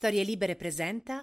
Storie Libere presenta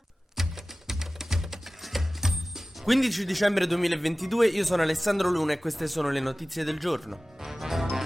15 dicembre 2022, io sono Alessandro Luna e queste sono le notizie del giorno.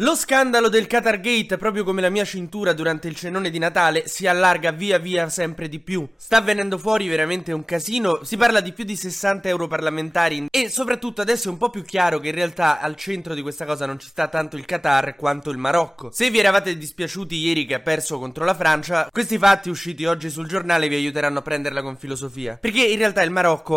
Lo scandalo del Qatar Gate, proprio come la mia cintura durante il cenone di Natale, si allarga via via sempre di più. Sta venendo fuori veramente un casino, si parla di più di 60 europarlamentari e soprattutto adesso è un po' più chiaro che in realtà al centro di questa cosa non ci sta tanto il Qatar quanto il Marocco. Se vi eravate dispiaciuti ieri che ha perso contro la Francia, questi fatti usciti oggi sul giornale vi aiuteranno a prenderla con filosofia. Perché in realtà il Marocco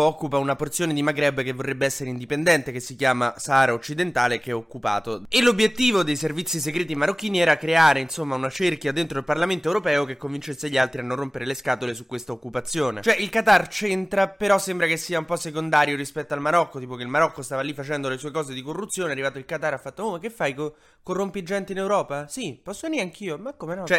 occupa una porzione di Maghreb che vorrebbe essere indipendente, che si chiama Sahara occidentale, che è occupato. E l'obiettivo dei dei servizi segreti marocchini era creare, insomma, una cerchia dentro il Parlamento europeo che convincesse gli altri a non rompere le scatole su questa occupazione. Cioè, il Qatar c'entra, però sembra che sia un po' secondario rispetto al Marocco, tipo che il Marocco stava lì facendo le sue cose di corruzione, è arrivato il Qatar e ha fatto "Oh, ma che fai? Co- corrompi gente in Europa?" Sì, posso venire anch'io, ma come no? Cioè,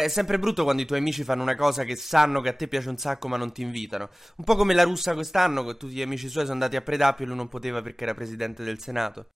è sempre brutto quando i tuoi amici fanno una cosa che sanno che a te piace un sacco ma non ti invitano. Un po' come la russa quest'anno, che tutti gli amici suoi sono andati a Predapio e lui non poteva perché era presidente del Senato.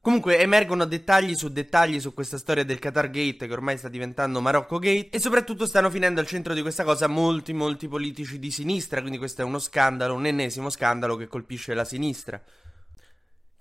Comunque emergono dettagli su dettagli su questa storia del Qatar Gate che ormai sta diventando Marocco Gate e soprattutto stanno finendo al centro di questa cosa molti molti politici di sinistra, quindi questo è uno scandalo, un ennesimo scandalo che colpisce la sinistra.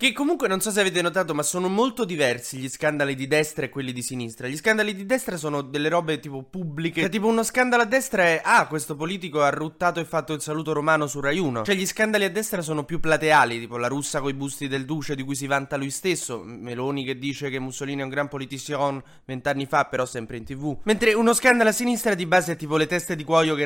Che comunque non so se avete notato, ma sono molto diversi gli scandali di destra e quelli di sinistra. Gli scandali di destra sono delle robe tipo pubbliche. Cioè, tipo uno scandalo a destra è ah, questo politico ha ruttato e fatto il saluto romano su Rai 1. Cioè, gli scandali a destra sono più plateali, tipo la russa coi busti del duce di cui si vanta lui stesso. Meloni che dice che Mussolini è un gran politicien vent'anni fa, però sempre in tv. Mentre uno scandalo a sinistra di base è tipo le teste di cuoio che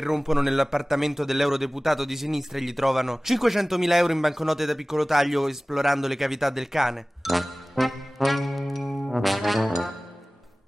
rompono nell'appartamento dell'eurodeputato di sinistra e gli trovano 500.000 euro in banconote da piccolo taglio esplorando le cavità del cane.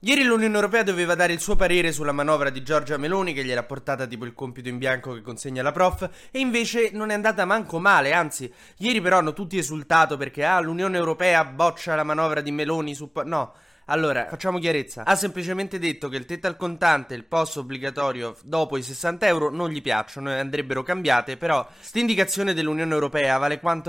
Ieri l'Unione Europea doveva dare il suo parere sulla manovra di Giorgia Meloni che gliel'ha portata tipo il compito in bianco che consegna la prof e invece non è andata manco male, anzi, ieri però hanno tutti esultato perché ah, l'Unione Europea boccia la manovra di Meloni su no, allora, facciamo chiarezza. Ha semplicemente detto che il tetto al contante e il post obbligatorio dopo i 60 euro non gli piacciono e andrebbero cambiate, però sta indicazione dell'Unione Europea vale quanto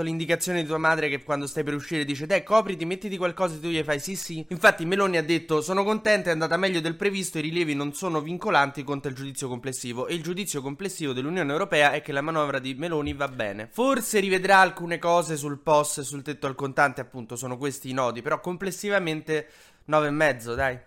l'indicazione di tua madre che quando stai per uscire dice dai copriti, mettiti qualcosa e tu gli fai sì sì. Infatti Meloni ha detto sono contenta, è andata meglio del previsto, i rilievi non sono vincolanti contro il giudizio complessivo e il giudizio complessivo dell'Unione Europea è che la manovra di Meloni va bene. Forse rivedrà alcune cose sul post e sul tetto al contante, appunto, sono questi i nodi, però complessivamente 9 e mezzo, dai.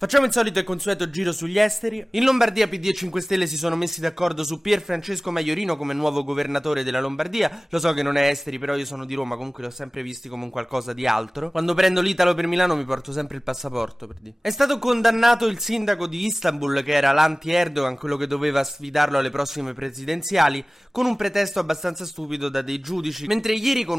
Facciamo il solito e consueto giro sugli esteri. In Lombardia PD e 5 Stelle si sono messi d'accordo su Pier Francesco Maiorino come nuovo governatore della Lombardia. Lo so che non è esteri, però io sono di Roma, comunque li ho sempre visti come un qualcosa di altro. Quando prendo l'Italo per Milano mi porto sempre il passaporto, per dire. È stato condannato il sindaco di Istanbul, che era l'anti-Erdogan, quello che doveva sfidarlo alle prossime presidenziali, con un pretesto abbastanza stupido da dei giudici. Mentre ieri con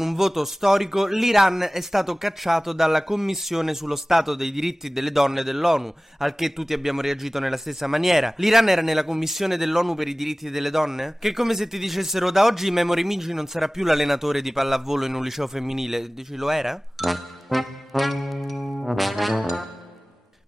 un voto storico l'Iran è stato cacciato dalla Commissione sullo Stato dei diritti delle donne dell'ONU al che tutti abbiamo reagito nella stessa maniera. L'Iran era nella commissione dell'ONU per i diritti delle donne? Che è come se ti dicessero da oggi Memory Migi non sarà più l'allenatore di pallavolo in un liceo femminile. Dici lo era?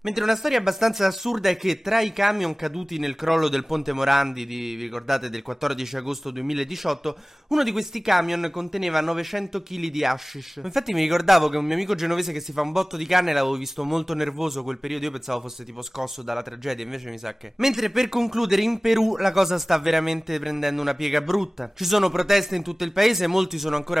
Mentre una storia abbastanza assurda è che tra i camion caduti nel crollo del ponte Morandi di, vi ricordate, del 14 agosto 2018, uno di questi camion conteneva 900 kg di hashish. Infatti mi ricordavo che un mio amico genovese che si fa un botto di canne l'avevo visto molto nervoso quel periodo, io pensavo fosse tipo scosso dalla tragedia, invece mi sa che... Mentre per concludere in Perù la cosa sta veramente prendendo una piega brutta. Ci sono proteste in tutto il paese, molti sono ancora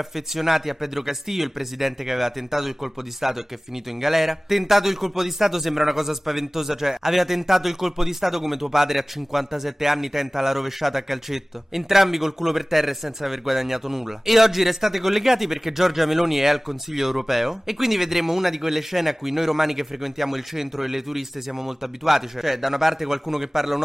affezionati a Pedro Castillo, il presidente che aveva tentato il colpo di Stato e che è finito in galera. Tentato il colpo di Stato sembra una cosa spaventosa, cioè aveva tentato il colpo di stato come tuo padre a 57 anni tenta la rovesciata a calcetto. Entrambi col culo per terra e senza aver guadagnato nulla. E oggi restate collegati perché Giorgia Meloni è al Consiglio europeo e quindi vedremo una di quelle scene a cui noi romani che frequentiamo il centro e le turiste siamo molto abituati, cioè, cioè da una parte qualcuno che parla un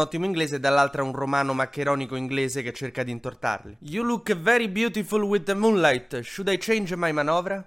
ottimo inglese e dall'altra un romano maccheronico inglese che cerca di intortarli. You look very beautiful with the moonlight. Should I change my manovra?